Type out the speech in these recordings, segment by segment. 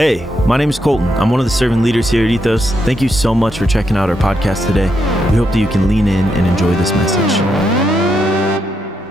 Hey, my name is Colton. I'm one of the serving leaders here at Ethos. Thank you so much for checking out our podcast today. We hope that you can lean in and enjoy this message.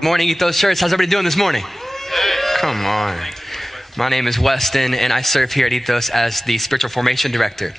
Morning, Ethos Church. How's everybody doing this morning? Come on. My name is Westin, and I serve here at Ethos as the Spiritual Formation Director.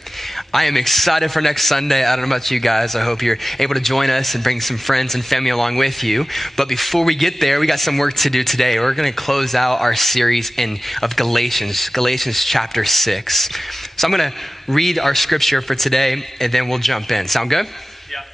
I am excited for next Sunday. I don't know about you guys. I hope you're able to join us and bring some friends and family along with you. But before we get there, we got some work to do today. We're going to close out our series in, of Galatians, Galatians chapter 6. So I'm going to read our scripture for today, and then we'll jump in. Sound good? Yeah.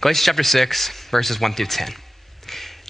Galatians chapter 6, verses 1 through 10.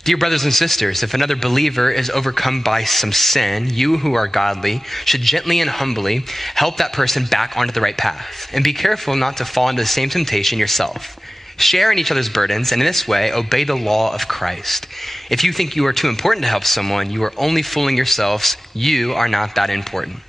Dear brothers and sisters, if another believer is overcome by some sin, you who are godly should gently and humbly help that person back onto the right path. And be careful not to fall into the same temptation yourself. Share in each other's burdens, and in this way, obey the law of Christ. If you think you are too important to help someone, you are only fooling yourselves. You are not that important.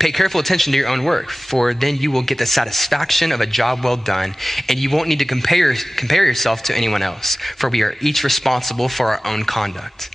Pay careful attention to your own work, for then you will get the satisfaction of a job well done, and you won't need to compare, compare yourself to anyone else, for we are each responsible for our own conduct.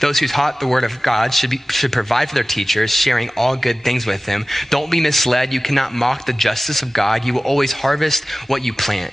Those who taught the word of God should, be, should provide for their teachers, sharing all good things with them. Don't be misled. You cannot mock the justice of God. You will always harvest what you plant.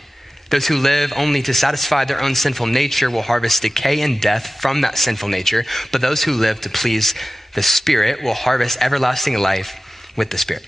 Those who live only to satisfy their own sinful nature will harvest decay and death from that sinful nature, but those who live to please the Spirit will harvest everlasting life with the Spirit.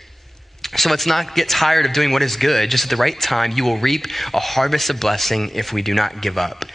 So let's not get tired of doing what is good. Just at the right time, you will reap a harvest of blessing if we do not give up.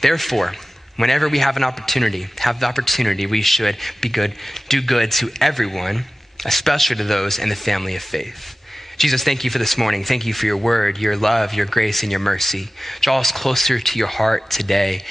Therefore, whenever we have an opportunity, have the opportunity, we should be good, do good to everyone, especially to those in the family of faith. Jesus, thank you for this morning. Thank you for your word, your love, your grace, and your mercy. Draw us closer to your heart today.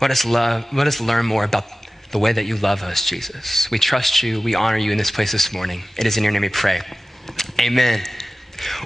Let us love, let us learn more about the way that you love us, Jesus. We trust you. We honor you in this place this morning. It is in your name we pray. Amen.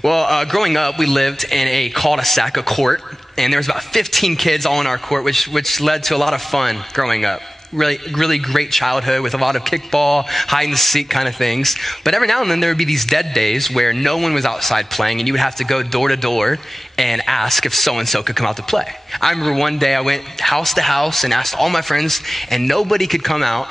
Well, uh, growing up, we lived in a cul-de-sac, a court, and there was about 15 kids all in our court, which, which led to a lot of fun growing up really, really great childhood with a lot of kickball, hide and seek kind of things. But every now and then there would be these dead days where no one was outside playing and you would have to go door to door and ask if so and so could come out to play. I remember one day I went house to house and asked all my friends, and nobody could come out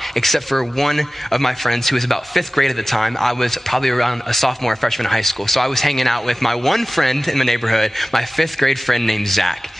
except for one of my friends who was about fifth grade at the time. I was probably around a sophomore or freshman in high school. So I was hanging out with my one friend in the neighborhood, my fifth grade friend named Zach.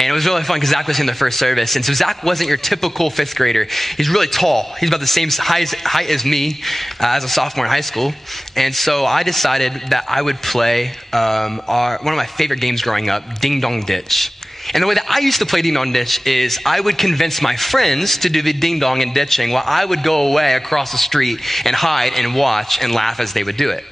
And it was really fun because Zach was in the first service. And so Zach wasn't your typical fifth grader. He's really tall. He's about the same height, height as me uh, as a sophomore in high school. And so I decided that I would play um, our, one of my favorite games growing up, Ding Dong Ditch. And the way that I used to play ding dong ditch is I would convince my friends to do the ding dong and ditching while I would go away across the street and hide and watch and laugh as they would do it.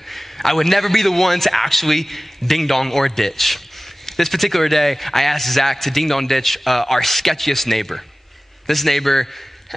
I would never be the one to actually ding dong or ditch. This particular day, I asked Zach to ding dong ditch uh, our sketchiest neighbor. This neighbor,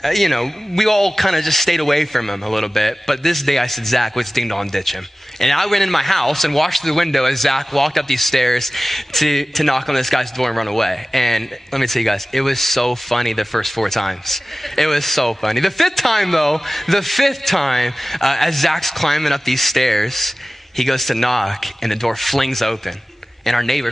uh, you know, we all kind of just stayed away from him a little bit. But this day I said, Zach, let's ding dong ditch him. And I went in my house and watched through the window as Zach walked up these stairs to, to knock on this guy's door and run away. And let me tell you guys, it was so funny the first four times. It was so funny. The fifth time, though, the fifth time, uh, as Zach's climbing up these stairs, he goes to knock and the door flings open. And our neighbor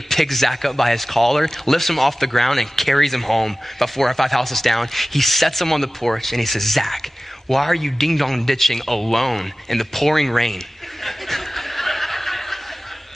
picks Zach up by his collar, lifts him off the ground, and carries him home about four or five houses down. He sets him on the porch and he says, Zach, why are you ding dong ditching alone in the pouring rain?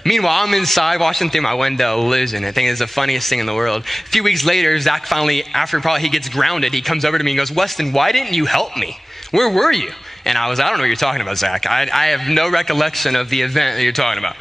Meanwhile, I'm inside watching through my window, losing. I think it's the funniest thing in the world. A few weeks later, Zach finally, after probably he gets grounded, he comes over to me and goes, Westin, why didn't you help me? Where were you? And I was, I don't know what you're talking about, Zach. I, I have no recollection of the event that you're talking about.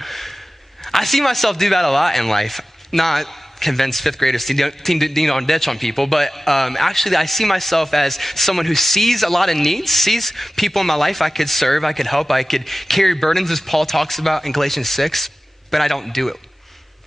I see myself do that a lot in life. Not convince fifth graders to ding dong ditch on people, but um, actually, I see myself as someone who sees a lot of needs, sees people in my life I could serve, I could help, I could carry burdens, as Paul talks about in Galatians 6, but I don't do it.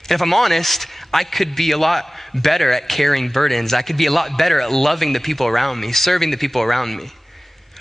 And if I'm honest, I could be a lot better at carrying burdens. I could be a lot better at loving the people around me, serving the people around me.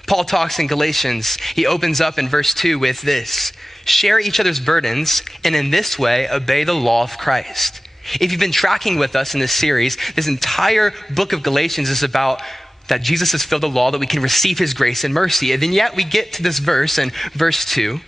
Paul talks in Galatians, he opens up in verse 2 with this share each other's burdens, and in this way, obey the law of Christ. If you've been tracking with us in this series, this entire book of Galatians is about that Jesus has filled the law that we can receive his grace and mercy. And then yet we get to this verse in verse 2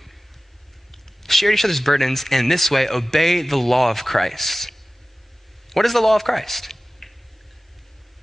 share each other's burdens, and in this way, obey the law of Christ. What is the law of Christ?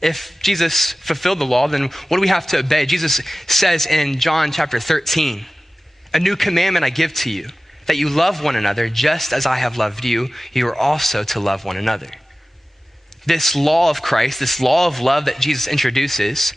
If Jesus fulfilled the law, then what do we have to obey? Jesus says in John chapter 13, A new commandment I give to you that you love one another just as I have loved you, you are also to love one another. This law of Christ, this law of love that Jesus introduces,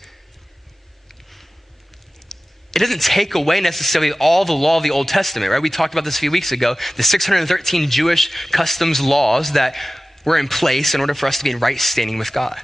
it doesn't take away necessarily all the law of the Old Testament, right? We talked about this a few weeks ago. The 613 Jewish customs laws that were in place in order for us to be in right standing with God,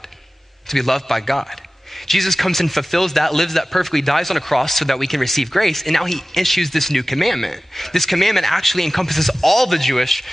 to be loved by God. Jesus comes and fulfills that, lives that perfectly, dies on a cross so that we can receive grace, and now he issues this new commandment. This commandment actually encompasses all the Jewish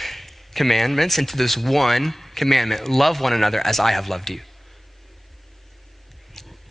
commandments into this one commandment love one another as I have loved you.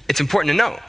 It's important to know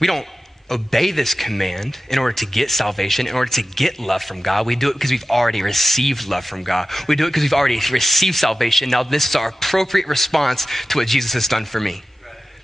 we don't obey this command in order to get salvation, in order to get love from God. We do it because we've already received love from God. We do it because we've already received salvation. Now, this is our appropriate response to what Jesus has done for me.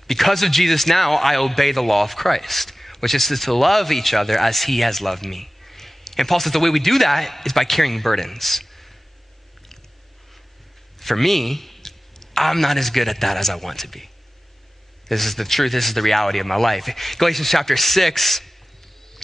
Because of Jesus now, I obey the law of Christ, which is to love each other as he has loved me. And Paul says the way we do that is by carrying burdens. For me, I'm not as good at that as I want to be. This is the truth, this is the reality of my life. Galatians chapter 6,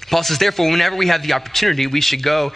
Paul says, Therefore, whenever we have the opportunity, we should go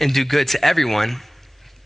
and do good to everyone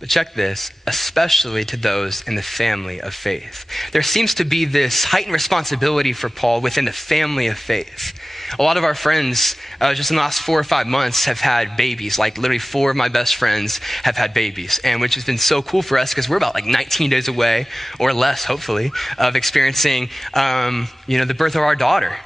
but check this, especially to those in the family of faith. There seems to be this heightened responsibility for Paul within the family of faith. A lot of our friends, uh, just in the last four or five months, have had babies. Like literally, four of my best friends have had babies, and which has been so cool for us because we're about like 19 days away, or less, hopefully, of experiencing, um, you know, the birth of our daughter.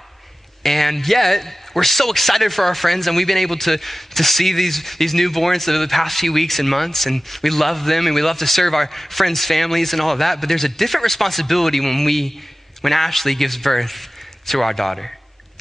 And yet, we're so excited for our friends, and we've been able to, to see these, these newborns over the past few weeks and months, and we love them, and we love to serve our friends' families and all of that. But there's a different responsibility when we, when Ashley gives birth to our daughter.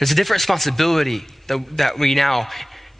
There's a different responsibility that, that we now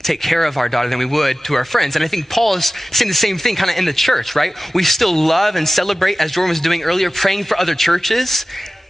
take care of our daughter than we would to our friends. And I think Paul is saying the same thing kind of in the church, right? We still love and celebrate, as Jordan was doing earlier, praying for other churches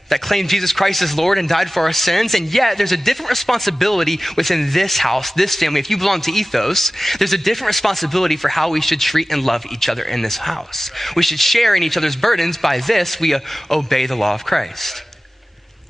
that claim Jesus Christ as Lord and died for our sins. And yet, there's a different responsibility within this house, this family. If you belong to Ethos, there's a different responsibility for how we should treat and love each other in this house. We should share in each other's burdens. By this, we uh, obey the law of Christ.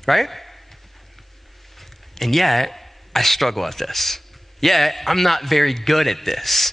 Right? And yet, I struggle at this. Yet, I'm not very good at this.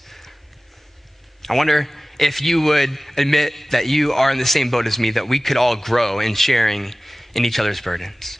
I wonder if you would admit that you are in the same boat as me, that we could all grow in sharing in each other's burdens.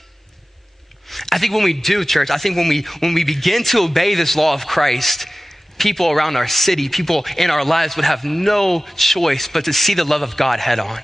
I think when we do, church, I think when we, when we begin to obey this law of Christ, people around our city, people in our lives would have no choice but to see the love of God head on.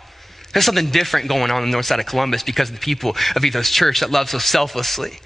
There's something different going on in the north side of Columbus because of the people of Ethos Church that love so selflessly.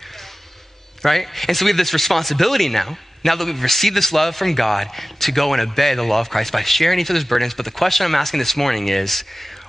Right? And so we have this responsibility now, now that we've received this love from God, to go and obey the law of Christ by sharing each other's burdens. But the question I'm asking this morning is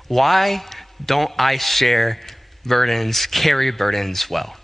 why don't I share burdens, carry burdens well.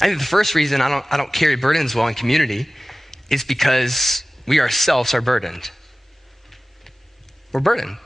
I think the first reason I don't, I don't carry burdens well in community is because we ourselves are burdened. We're burdened.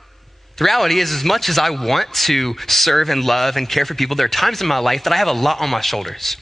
The reality is, as much as I want to serve and love and care for people, there are times in my life that I have a lot on my shoulders.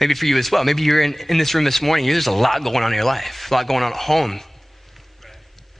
Maybe for you as well. Maybe you're in, in this room this morning, there's a lot going on in your life, a lot going on at home,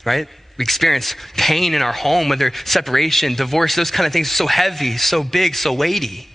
right? We experience pain in our home, whether separation, divorce, those kind of things are so heavy, so big, so weighty.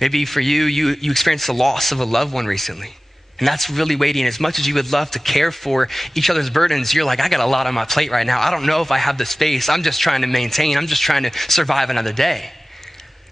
Maybe for you, you, you experienced the loss of a loved one recently. And that's really weighty. And as much as you would love to care for each other's burdens, you're like, I got a lot on my plate right now. I don't know if I have the space. I'm just trying to maintain. I'm just trying to survive another day.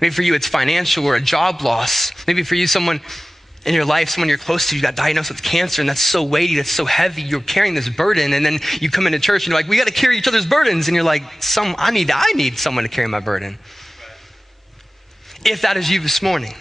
Maybe for you, it's financial or a job loss. Maybe for you, someone in your life, someone you're close to, you got diagnosed with cancer, and that's so weighty, that's so heavy, you're carrying this burden, and then you come into church and you're like, we got to carry each other's burdens, and you're like, some, I need, I need someone to carry my burden. If that is you this morning,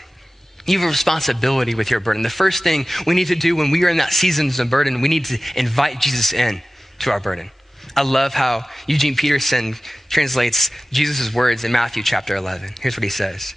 you have a responsibility with your burden. The first thing we need to do when we are in that season of burden, we need to invite Jesus in to our burden. I love how Eugene Peterson translates Jesus' words in Matthew chapter 11. Here's what he says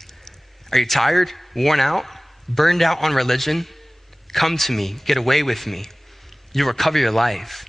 Are you tired, worn out? burned out on religion, come to me, get away with me. You'll recover your life.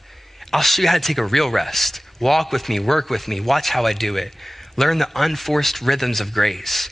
I'll show you how to take a real rest. Walk with me, work with me, watch how I do it. Learn the unforced rhythms of grace.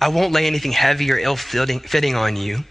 I won't lay anything heavy or ill fitting on you.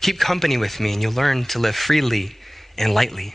Keep company with me, and you'll learn to live freely and lightly.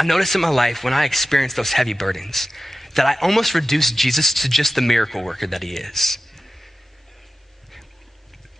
I noticed in my life when I experienced those heavy burdens that I almost reduced Jesus to just the miracle worker that he is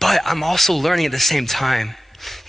But I'm also learning at the same time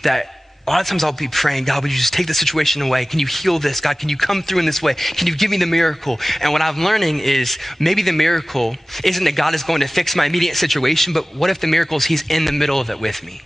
that a lot of times I'll be praying, God, would you just take the situation away? Can you heal this? God, can you come through in this way? Can you give me the miracle? And what I'm learning is maybe the miracle isn't that God is going to fix my immediate situation, but what if the miracle is He's in the middle of it with me?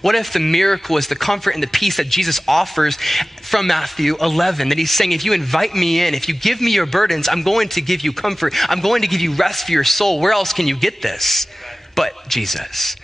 What if the miracle is the comfort and the peace that Jesus offers from Matthew 11? That he's saying, if you invite me in, if you give me your burdens, I'm going to give you comfort. I'm going to give you rest for your soul. Where else can you get this? But Jesus,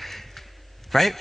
right?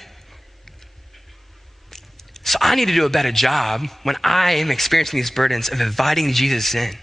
So I need to do a better job when I am experiencing these burdens of inviting Jesus in.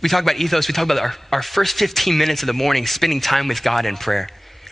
We talk about ethos, we talk about our, our first 15 minutes of the morning spending time with God in prayer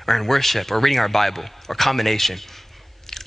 or in worship or reading our Bible or combination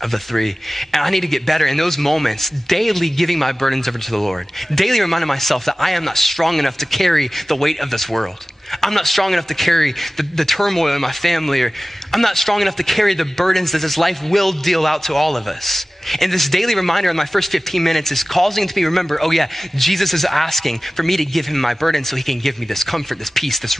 of the three. And I need to get better in those moments, daily giving my burdens over to the Lord, daily reminding myself that I am not strong enough to carry the weight of this world. I'm not strong enough to carry the, the turmoil in my family, or I'm not strong enough to carry the burdens that this life will deal out to all of us. And this daily reminder in my first 15 minutes is causing to me remember, oh yeah, Jesus is asking for me to give him my burden so he can give me this comfort, this peace, this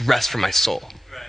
rest for my soul. Right?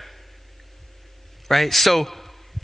right? So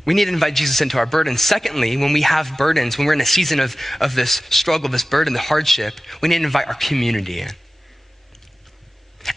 we need to invite Jesus into our burdens. Secondly, when we have burdens, when we're in a season of, of this struggle, this burden, the hardship, we need to invite our community in.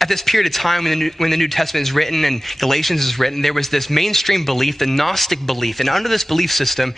At this period of time when the, New, when the New Testament is written and Galatians is written, there was this mainstream belief, the Gnostic belief. And under this belief system,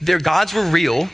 their gods were real,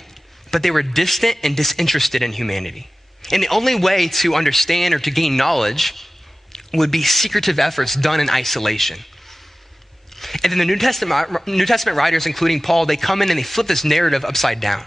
but they were distant and disinterested in humanity. And the only way to understand or to gain knowledge would be secretive efforts done in isolation. And then the New Testament, New Testament writers, including Paul, they come in and they flip this narrative upside down.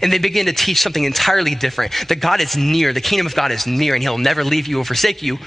And they begin to teach something entirely different that God is near, the kingdom of God is near, and He'll never leave you or forsake you.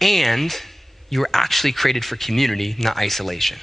And you were actually created for community, not isolation.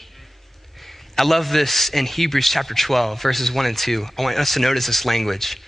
I love this in Hebrews chapter 12, verses 1 and 2. I want us to notice this language.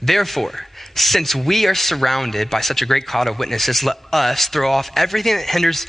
Therefore, since we are surrounded by such a great cloud of witnesses, let us throw off everything that hinders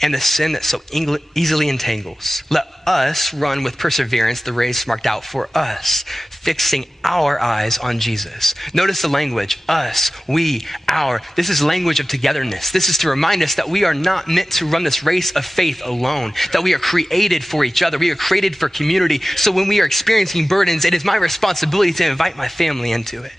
and the sin that so easily entangles. Let us run with perseverance the race marked out for us, fixing our eyes on Jesus. Notice the language us, we, our. This is language of togetherness. This is to remind us that we are not meant to run this race of faith alone, that we are created for each other. We are created for community. So when we are experiencing burdens, it is my responsibility to invite my family into it.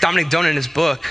Dominic Done, in his book,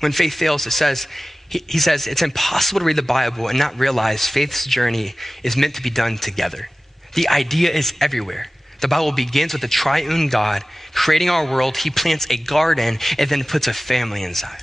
when faith fails, it says, he, he says, it's impossible to read the Bible and not realize faith's journey is meant to be done together. The idea is everywhere. The Bible begins with the triune God creating our world. He plants a garden and then puts a family inside.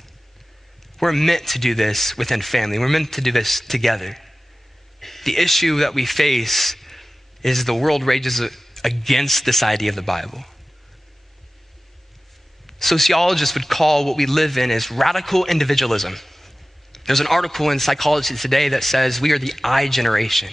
We're meant to do this within family. We're meant to do this together. The issue that we face is the world rages against this idea of the Bible. Sociologists would call what we live in as radical individualism. There's an article in Psychology Today that says we are the I generation.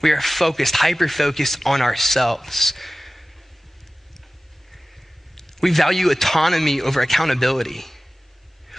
We are focused, hyper focused on ourselves. We value autonomy over accountability.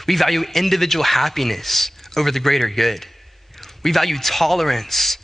We value individual happiness over the greater good. We value tolerance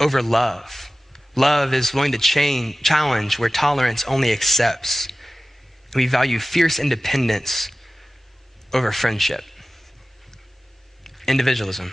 over love. Love is willing to change, challenge where tolerance only accepts. We value fierce independence over friendship. Individualism,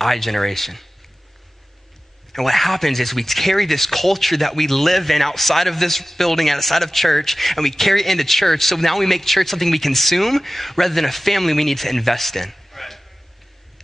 I generation. And what happens is we carry this culture that we live in outside of this building, outside of church, and we carry it into church. So now we make church something we consume rather than a family we need to invest in.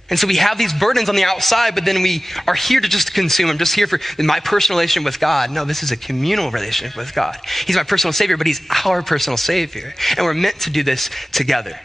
And so we have these burdens on the outside, but then we are here to just consume. I'm just here for my personal relationship with God. No, this is a communal relationship with God. He's my personal Savior, but He's our personal Savior. And we're meant to do this together.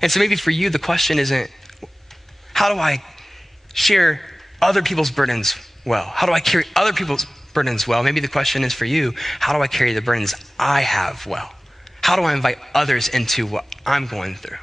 And so maybe for you, the question isn't, how do I share other people's burdens well? How do I carry other people's burdens well? Maybe the question is for you, how do I carry the burdens I have well? How do I invite others into what I'm going through?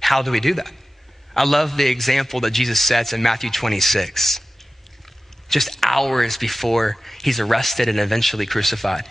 How do we do that? I love the example that Jesus sets in Matthew 26, just hours before he's arrested and eventually crucified.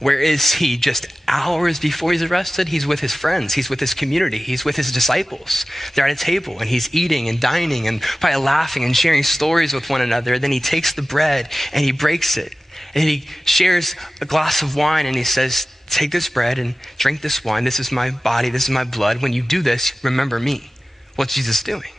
Where is he? Just hours before he's arrested, he's with his friends, he's with his community, he's with his disciples. They're at a table and he's eating and dining and probably laughing and sharing stories with one another. Then he takes the bread and he breaks it. And he shares a glass of wine and he says, Take this bread and drink this wine. This is my body, this is my blood. When you do this, remember me. What's Jesus doing?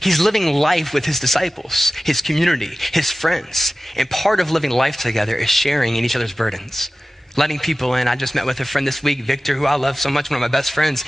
He's living life with his disciples, his community, his friends. And part of living life together is sharing in each other's burdens, letting people in. I just met with a friend this week, Victor, who I love so much, one of my best friends.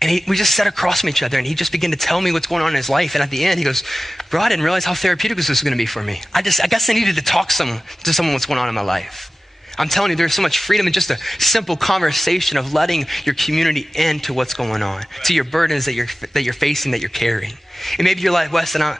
And he, we just sat across from each other and he just began to tell me what's going on in his life. And at the end, he goes, Bro, I didn't realize how therapeutic this was going to be for me. I just, I guess I needed to talk some, to someone what's going on in my life. I'm telling you, there's so much freedom in just a simple conversation of letting your community into what's going on, to your burdens that you're, that you're facing, that you're carrying. And maybe you're like, Westin, I,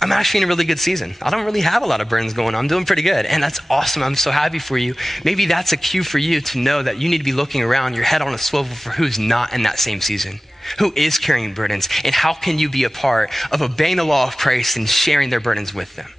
I'm actually in a really good season. I don't really have a lot of burdens going on. I'm doing pretty good. And that's awesome. I'm so happy for you. Maybe that's a cue for you to know that you need to be looking around, your head on a swivel for who's not in that same season, who is carrying burdens, and how can you be a part of obeying the law of Christ and sharing their burdens with them.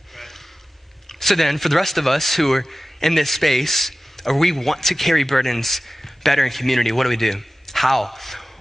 So then, for the rest of us who are in this space, or we want to carry burdens better in community, what do we do? How?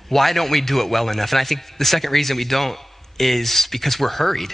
Why don't we do it well enough? And I think the second reason we don't is because we're hurried.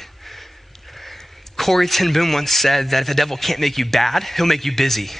Corrie ten Boom once said that if the devil can't make you bad, he'll make you busy.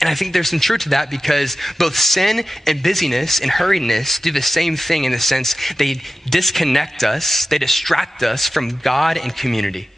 And I think there's some truth to that because both sin and busyness and hurriedness do the same thing in the sense they disconnect us, they distract us from God and community.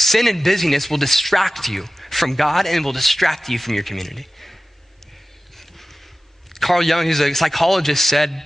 Sin and busyness will distract you from God and will distract you from your community. Carl Jung, who's a psychologist, said,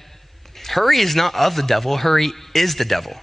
Hurry is not of the devil, hurry is the devil.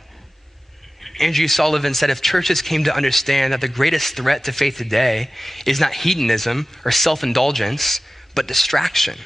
Andrew Sullivan said if churches came to understand that the greatest threat to faith today is not hedonism or self indulgence, but distraction,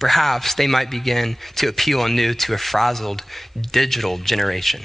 perhaps they might begin to appeal anew to a frazzled digital generation.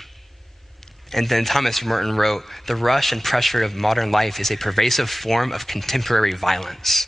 And then Thomas Merton wrote The rush and pressure of modern life is a pervasive form of contemporary violence.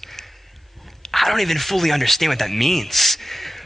I don't even fully understand what that means.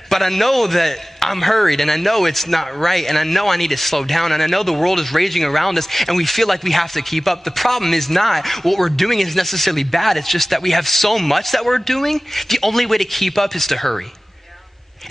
But I know that I'm hurried and I know it's not right and I know I need to slow down and I know the world is raging around us and we feel like we have to keep up. The problem is not what we're doing is necessarily bad. It's just that we have so much that we're doing. The only way to keep up is to hurry.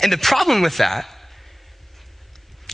And the problem with that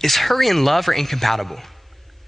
is hurry and love are incompatible.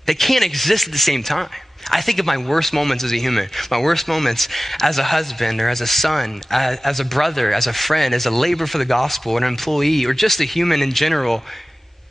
They can't exist at the same time. I think of my worst moments as a human, my worst moments as a husband or as a son, as, as, a brother, as a friend, as a laborer for the gospel, an employee, or just a human in general.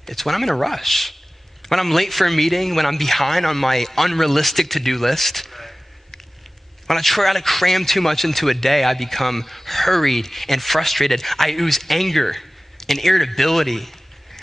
It's when I'm in a rush, when I'm late for a meeting, when I'm behind on my unrealistic to do list. When I try to cram too much into a day, I become hurried and frustrated. I ooze anger and irritability.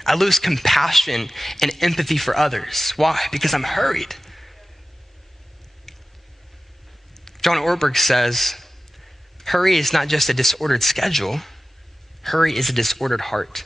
I lose compassion and empathy for others. Why? Because I'm hurried. John Ortberg says, hurry is not just a disordered schedule, hurry is a disordered heart.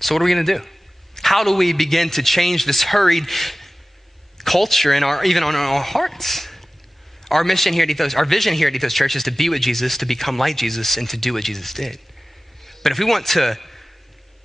So, what are we going to do? How do we begin to change this hurried culture in our, even on our hearts? Our mission here at Ethos, our vision here at Ethos Church is to be with Jesus, to become like Jesus, and to do what Jesus did. But if we want to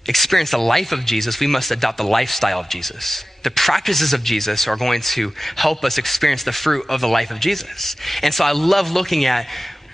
experience the life of Jesus, we must adopt the lifestyle of Jesus. The practices of Jesus are going to help us experience the fruit of the life of Jesus. And so I love looking at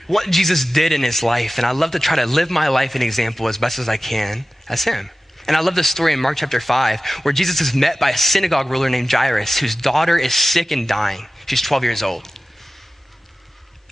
what Jesus did in his life, and I love to try to live my life an example as best as I can as him. And I love this story in Mark chapter 5, where Jesus is met by a synagogue ruler named Jairus, whose daughter is sick and dying. She's 12 years old.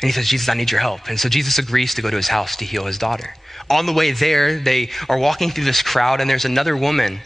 And he says, Jesus, I need your help. And so Jesus agrees to go to his house to heal his daughter. On the way there, they are walking through this crowd, and there's another woman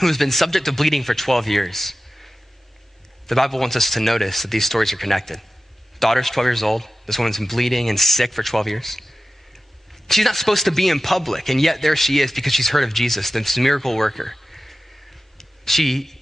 who has been subject to bleeding for 12 years. The Bible wants us to notice that these stories are connected. Daughter's 12 years old. This woman's been bleeding and sick for 12 years. She's not supposed to be in public, and yet there she is because she's heard of Jesus, this miracle worker. She,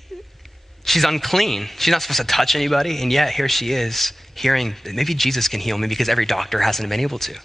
she's unclean. She's not supposed to touch anybody, and yet here she is hearing that maybe Jesus can heal me because every doctor hasn't been able to.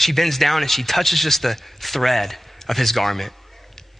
She bends down and she touches just the thread of his garment.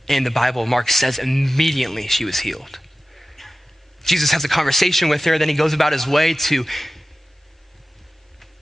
And the Bible, Mark says, immediately she was healed. Jesus has a conversation with her, then he goes about his way to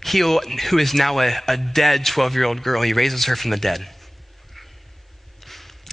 heal who is now a, a dead 12 year old girl. He raises her from the dead.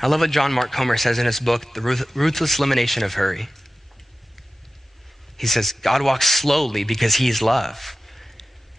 I love what John Mark Comer says in his book, The Ruthless Elimination of Hurry. He says, God walks slowly because he is love.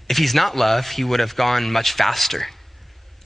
If he's not love, he would have gone much faster.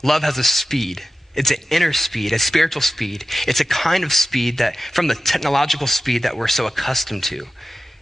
Love has a speed. It's an inner speed, a spiritual speed. It's a kind of speed that, from the technological speed that we're so accustomed to,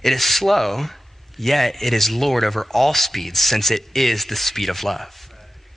it is slow, yet it is Lord over all speeds since it is the speed of love.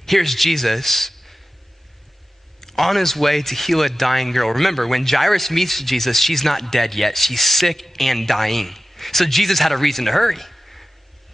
Here's Jesus on his way to heal a dying girl. Remember, when Jairus meets Jesus, she's not dead yet, she's sick and dying. So Jesus had a reason to hurry.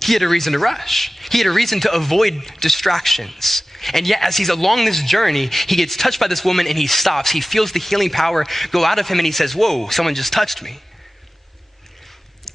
He had a reason to rush. He had a reason to avoid distractions. And yet, as he's along this journey, he gets touched by this woman and he stops. He feels the healing power go out of him and he says, Whoa, someone just touched me.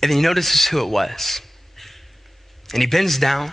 And then he notices who it was. And he bends down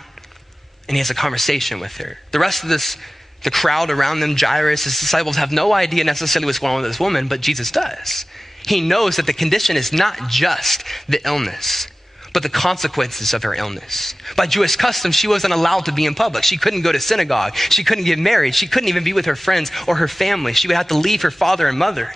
and he has a conversation with her. The rest of this, the crowd around them, Jairus, his disciples, have no idea necessarily what's going on with this woman, but Jesus does. He knows that the condition is not just the illness, but the consequences of her illness. By Jewish custom, she wasn't allowed to be in public. She couldn't go to synagogue. She couldn't get married. She couldn't even be with her friends or her family. She would have to leave her father and mother.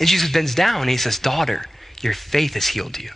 And Jesus bends down and he says, Daughter, your faith has healed you.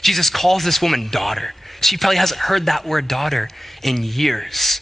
Jesus calls this woman daughter. She probably hasn't heard that word daughter in years.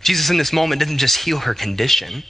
Jesus, in this moment, doesn't just heal her condition,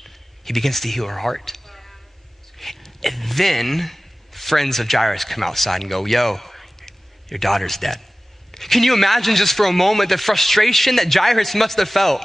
he begins to heal her heart. And then friends of Jairus come outside and go, Yo, your daughter's dead. Can you imagine just for a moment the frustration that Jairus must have felt?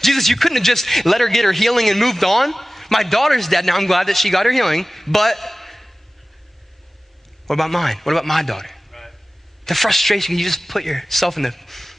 Jesus, you couldn't have just let her get her healing and moved on. My daughter's dead. Now I'm glad that she got her healing, but what about mine? What about my daughter? Right. The frustration, can you just put yourself in the,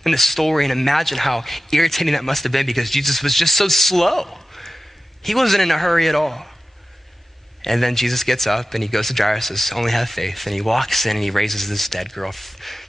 in the story and imagine how irritating that must have been because Jesus was just so slow. He wasn't in a hurry at all. And then Jesus gets up and he goes to Jairus, says, Only have faith. And he walks in and he raises this dead girl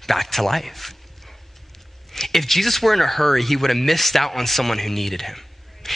back to life. If Jesus were in a hurry, he would have missed out on someone who needed him.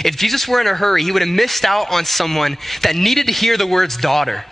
If Jesus were in a hurry, he would have missed out on someone that needed to hear the words daughter,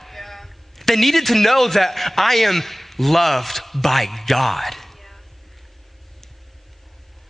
that needed to know that I am loved by God.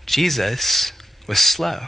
Jesus was slow.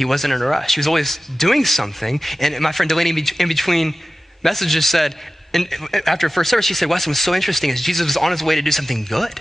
He wasn't in a rush. He was always doing something. And my friend Delaney, in between messages, said, and after first service, she said, Westin was so interesting is Jesus was on his way to do something good.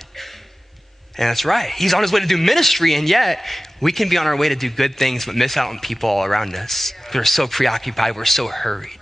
And that's right. He's on his way to do ministry, and yet we can be on our way to do good things but miss out on people all around us. We're so preoccupied, we're so hurried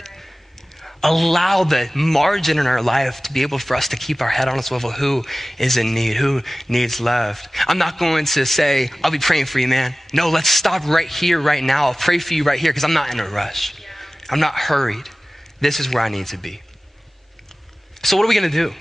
allow the margin in our life to be able for us to keep our head on a swivel. Who is in need? Who needs love? I'm not going to say, I'll be praying for you, man. No, let's stop right here, right now. I'll pray for you right here because I'm not in a rush. I'm not hurried. This is where I need to be. So, what are we going to do?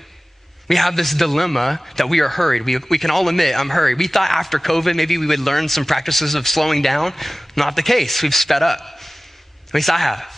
We have this dilemma that we are hurried. We, we can all admit, I'm hurried. We thought after COVID, maybe we would learn some practices of slowing down. Not the case. We've sped up. At least I have.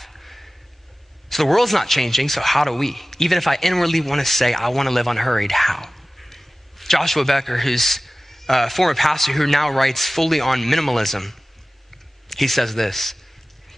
So the world's not changing, so how do we? Even if I inwardly want to say, I want to live unhurried, how? Joshua Becker, who's a former pastor who now writes fully on minimalism, he says this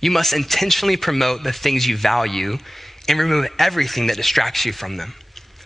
You must intentionally promote the things you value and remove everything that distracts you from them.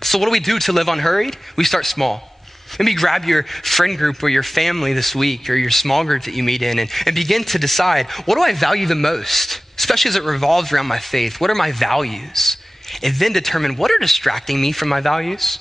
So, what do we do to live unhurried? We start small. Maybe grab your friend group or your family this week or your small group that you meet in and, and begin to decide what do I value the most, especially as it revolves around my faith? What are my values? And then determine what are distracting me from my values.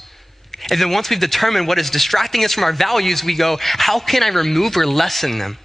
And then once we've determined what is distracting us from our values, we go, how can I remove or lessen them?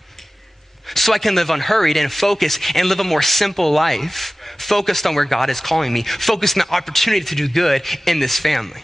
So I can live unhurried and focus and live a more simple life, focused on where God is calling me, focused on the opportunity to do good in this family.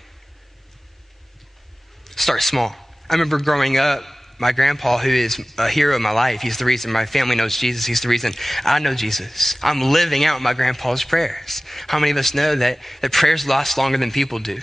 Start small. I remember growing up, my grandpa, who is a hero in my life, he's the reason my family knows Jesus. He's the reason I know Jesus. I'm living out my grandpa's prayers. How many of us know that, that prayers last longer than people do?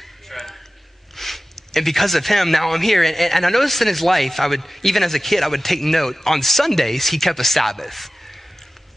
And because of him, now I'm here. And, and I noticed in his life, I would, even as a kid, I would take note. On Sundays, he kept a Sabbath.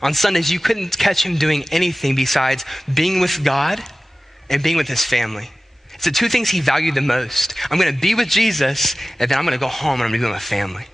On Sundays, you couldn't catch him doing anything besides being with God and being with his family. It's the two things he valued the most. I'm going to be with Jesus, and then I'm going to go home and I'm going to be with my family.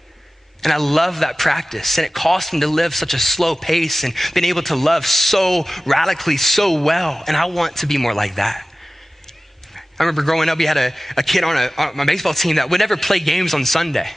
And I love that practice. And it cost him to live such a slow pace and being able to love so radically, so well. And I want to be more like that. I remember growing up, we had a, a kid on, a, on my baseball team that would never play games on Sunday.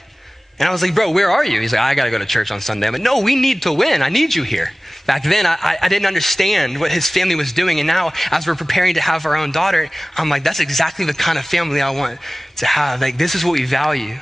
And I was like, bro, where are you? He's like, I got to go to church on Sunday. I'm like, no, we need to win. I need you here. Back then, I, I didn't understand what his family was doing. And now, as we're preparing to have our own daughter, I'm like, that's exactly the kind of family I want to have. Like, this is what we value.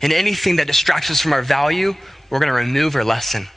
And anything that distracts us from our value, we're going to remove or lessen.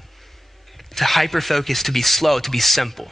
To hyper focus, to be slow, to be simple.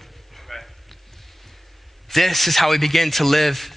This is how we begin to live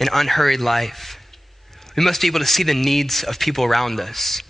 an unhurried life. We must be able to see the needs of people around us.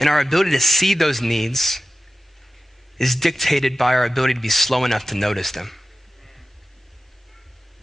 And our ability to see those needs is dictated by our ability to be slow enough to notice them.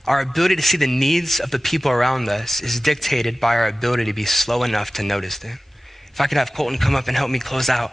Our ability to see the needs of the people around us is dictated by our ability to be slow enough to notice them. If I could have Colton come up and help me close out.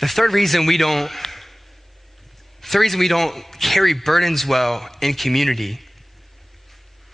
The third reason we don't the reason we don't carry burdens well in community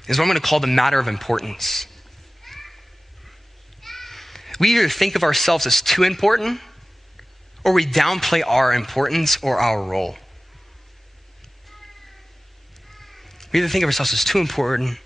is what I'm going to call the matter of importance. We either think of ourselves as too important or we downplay our importance or our role. We either think of ourselves as too important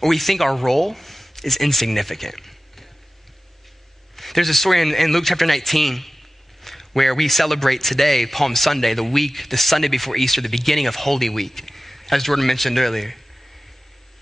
or we think our role is insignificant. There's a story in, in Luke chapter 19 where we celebrate today, Palm Sunday, the week, the Sunday before Easter, the beginning of Holy Week, as Jordan mentioned earlier.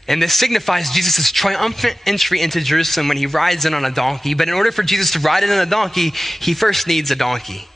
And this signifies Jesus' triumphant entry into Jerusalem when he rides in on a donkey. But in order for Jesus to ride in on a donkey, he first needs a donkey.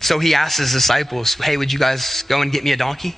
So he asks his disciples, Hey, would you guys go and get me a donkey?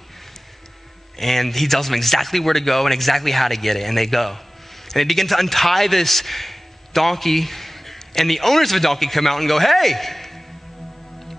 And he tells them exactly where to go and exactly how to get it. And they go. And they begin to untie this donkey and the owners of a donkey come out and go, Hey,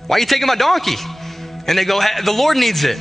why are you taking my donkey? And they go, hey, The Lord needs it.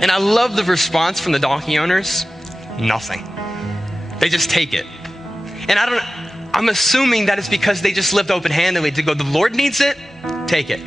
And I love the response from the donkey owners nothing. They just take it. And I don't, I'm assuming that it's because they just lived open handedly to go, The Lord needs it, take it.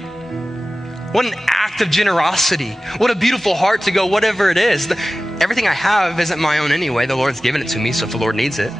What an act of generosity. What a beautiful heart to go, whatever it is. The, everything I have isn't my own anyway. The Lord's given it to me, so if the Lord needs it,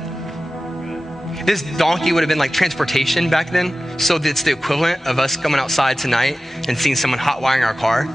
this donkey would have been like transportation back then. So it's the equivalent of us coming outside tonight and seeing someone hot wiring our car.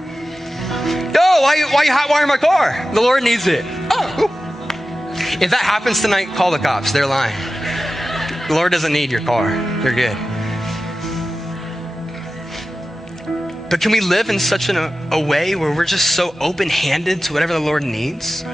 Yo, why, why you hot wiring my car? The Lord needs it. Oh. If that happens tonight, call the cops. They're lying. The Lord doesn't need your car. You're good. But can we live in such an, a way where we're just so open handed to whatever the Lord needs?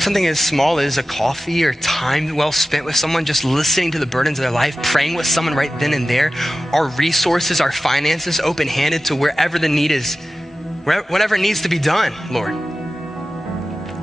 Something as small as a coffee or time well spent with someone, just listening to the burdens of their life, praying with someone right then and there, our resources, our finances open handed to wherever the need is, whatever needs to be done, Lord.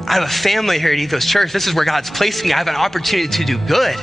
I have a family here at Ethos Church. This is where God's placed me. I have an opportunity to do good.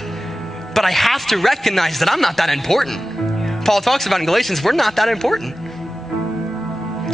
But I have to recognize that I'm not that important. Paul talks about in Galatians, we're not that important.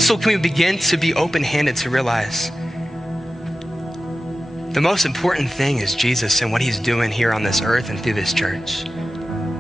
So, can we begin to be open handed to realize the most important thing is Jesus and what he's doing here on this earth and through this church.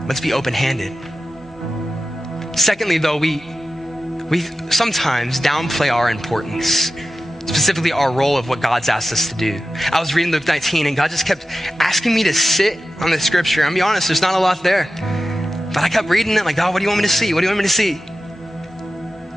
Let's be open handed. Secondly, though, we, we sometimes downplay our importance, specifically our role of what God's asked us to do. I was reading Luke 19 and God just kept asking me to sit on the scripture. I'm be honest, there's not a lot there. But I kept reading it like, God, what do you want me to see? What do you want me to see?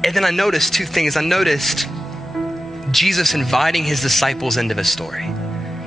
And then I noticed two things. I noticed Jesus inviting his disciples into the story.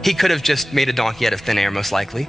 He could have just made a donkey out of thin air, most likely.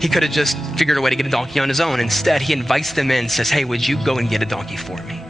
He could have just figured a way to get a donkey on his own. Instead, he invites them in and says, Hey, would you go and get a donkey for me?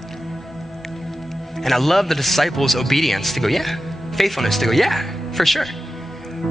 And I love the disciples' obedience to go, Yeah. Faithfulness to go, Yeah, for sure.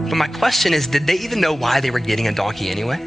But my question is, did they even know why they were getting a donkey anyway?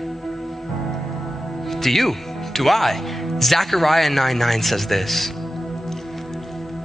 Do you? Do I? Zechariah 9 9 says this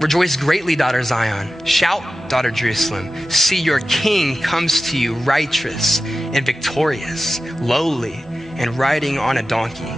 Rejoice greatly, daughter Zion. Shout, daughter Jerusalem. See, your king comes to you righteous and victorious, lowly, and riding on a donkey.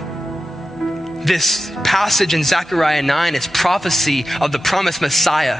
This passage in Zechariah 9 is prophecy of the promised Messiah,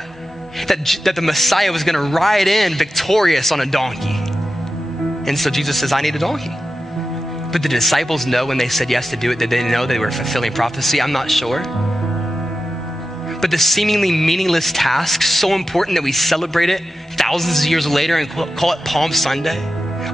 that, that the Messiah was going to ride in victorious on a donkey. And so Jesus says, I need a donkey. But the disciples know when they said yes to do it, did they know they were fulfilling prophecy? I'm not sure. But the seemingly meaningless task, so important that we celebrate it thousands of years later and call it Palm Sunday,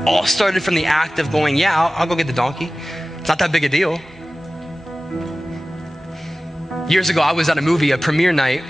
all started from the act of going, Yeah, I'll, I'll go get the donkey. It's not that big a deal. Years ago, I was at a movie, a premiere night.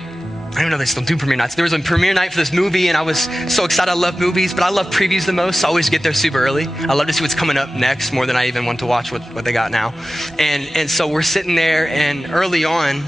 I don't know if they still do premiere nights. There was a premiere night for this movie, and I was so excited. I love movies, but I love previews the most. So I always get there super early. I love to see what's coming up next more than I even want to watch what, what they got now. And, and so we're sitting there, and early on,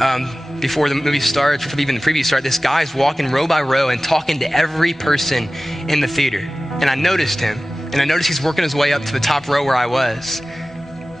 um, before the movie starts, or even the preview start, this guy's walking row by row and talking to every person in the theater. And I noticed him, and I noticed he's working his way up to the top row where I was,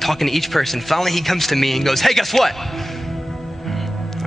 talking to each person. Finally, he comes to me and goes, Hey, guess what?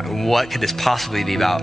What could this possibly be about?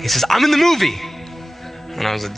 He says, I'm in the movie. And I was like,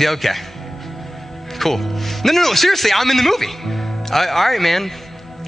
yeah, Okay. cool. No, no, no, seriously, I'm in the movie. All right, man.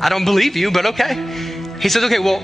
I don't believe you, but okay. He says, okay, well,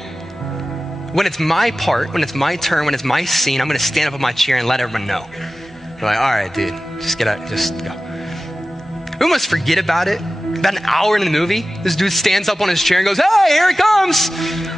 when it's my part, when it's my turn, when it's my scene, I'm going to stand up on my chair and let everyone know. They're like, all right, dude, just get out, just go. We almost forget about it. About an hour into the movie, this dude stands up on his chair and goes, hey, here it comes,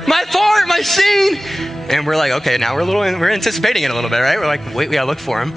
my part, my scene. And we're like, okay, now we're a little, we're anticipating it a little bit, right? We're like, wait, we gotta look for him.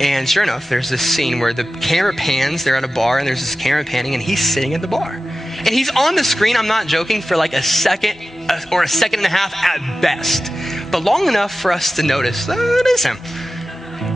And sure enough, there's this scene where the camera pans, they're at a bar, and there's this camera panning, and he's sitting at the bar. And he's on the screen, I'm not joking, for like a second uh, or a second and a half at best, but long enough for us to notice, oh, it is him.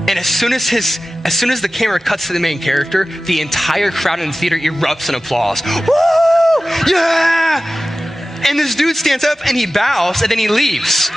And as soon as his, as soon as the camera cuts to the main character, the entire crowd in the theater erupts in applause. Woo! Yeah! And this dude stands up and he bows and then he leaves.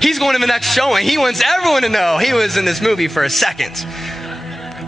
He's going to the next showing. He wants everyone to know he was in this movie for a second.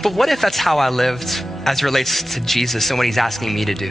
But what if that's how I lived as relates to Jesus and what he's asking me to do?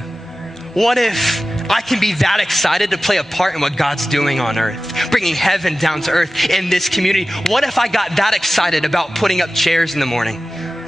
What if I can be that excited to play a part in what God's doing on earth, bringing heaven down to earth in this community? What if I got that excited about putting up chairs in the morning?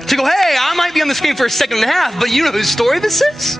To go, hey, I might be on the screen for a second and a half, but you know whose story this is?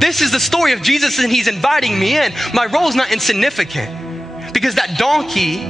This is the story of Jesus, and he's inviting me in. My role is not insignificant because that donkey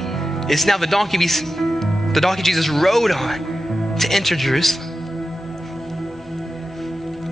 is now the donkey, the donkey Jesus rode on to enter Jerusalem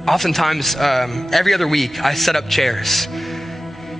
oftentimes, um, every other week, I set up chairs.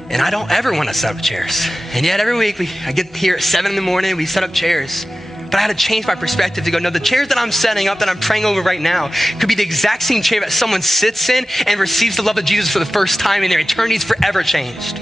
And I don't ever want to set up chairs. And yet, every week, we, I get here at 7 in the morning, we set up chairs. But I had to change my perspective to go, no, the chairs that I'm setting up, that I'm praying over right now, could be the exact same chair that someone sits in and receives the love of Jesus for the first time, and their eternity is forever changed.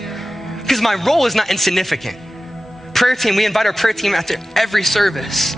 Because my role is not insignificant. Prayer team, we invite our prayer team after every service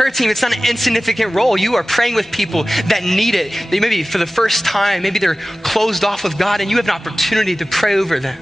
prayer team, it's not an insignificant role. You are praying with people that need it. They maybe for the first time, maybe they're closed off with God, and you have an opportunity to pray over them.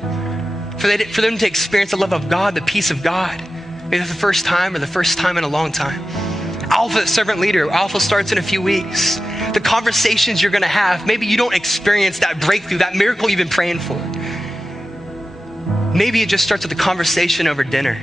For, they, for them to experience the love of God, the peace of God. Maybe for the first time or the first time in a long time. Alpha servant leader, Alpha starts in a few weeks. The conversations you're gonna have, maybe you don't experience that breakthrough, that miracle you've been praying for. Maybe it just starts with a conversation over dinner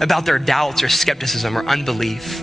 about their doubts or skepticism or unbelief.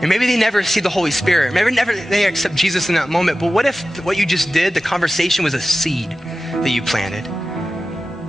And maybe they never see the Holy Spirit. Maybe never they accept Jesus in that moment. But what if what you just did, the conversation was a seed that you planted?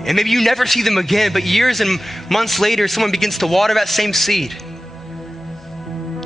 And maybe you never see them again, but years and months later, someone begins to water that same seed.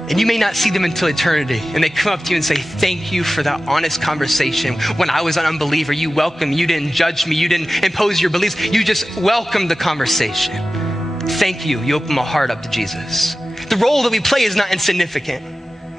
And you may not see them until eternity. And they come up to you and say, Thank you for that honest conversation. When I was an unbeliever, you welcomed, you didn't judge me, you didn't impose your beliefs, you just welcomed the conversation. Thank you. You open my heart up to Jesus. The role that we play is not insignificant.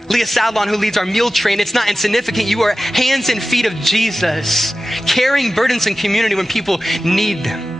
Leah Sadlon, who leads our meal train, it's not insignificant. You are hands and feet of Jesus, carrying burdens in community when people need them.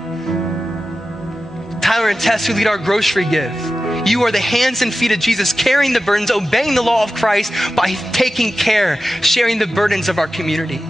Tyler and Tess, who lead our grocery give, you are the hands and feet of Jesus, carrying the burdens, obeying the law of Christ by taking care, sharing the burdens of our community.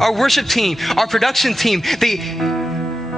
Our worship team, our production team, they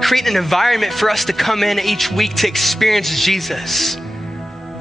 create an environment for us to come in each week to experience Jesus.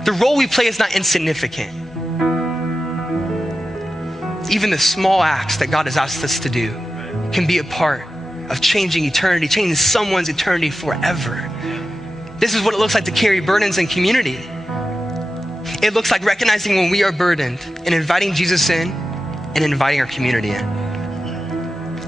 The role we play is not insignificant. Even the small acts that God has asked us to do can be a part of changing eternity, changing someone's eternity forever. This is what it looks like to carry burdens in community. It looks like recognizing when we are burdened and inviting Jesus in and inviting our community in.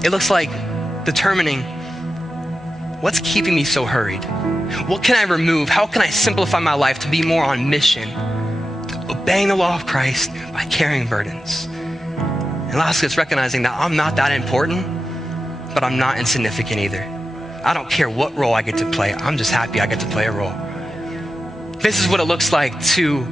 It looks like determining What's keeping me so hurried? What can I remove? How can I simplify my life to be more on mission? Obeying the law of Christ by carrying burdens. And lastly, it's recognizing that I'm not that important, but I'm not insignificant either. I don't care what role I get to play, I'm just happy I get to play a role. This is what it looks like to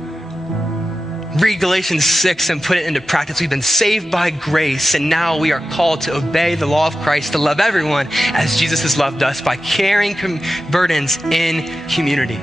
read Galatians 6 and put it into practice. We've been saved by grace, and now we are called to obey the law of Christ, to love everyone as Jesus has loved us by carrying com- burdens in community.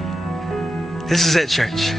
This is it, church.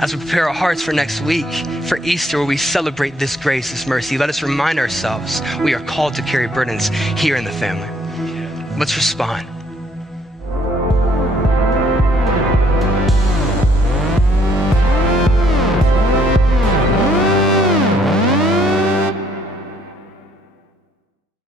As we prepare our hearts for next week, for Easter, where we celebrate this grace, this mercy, let us remind ourselves we are called to carry burdens here in the family. Let's respond.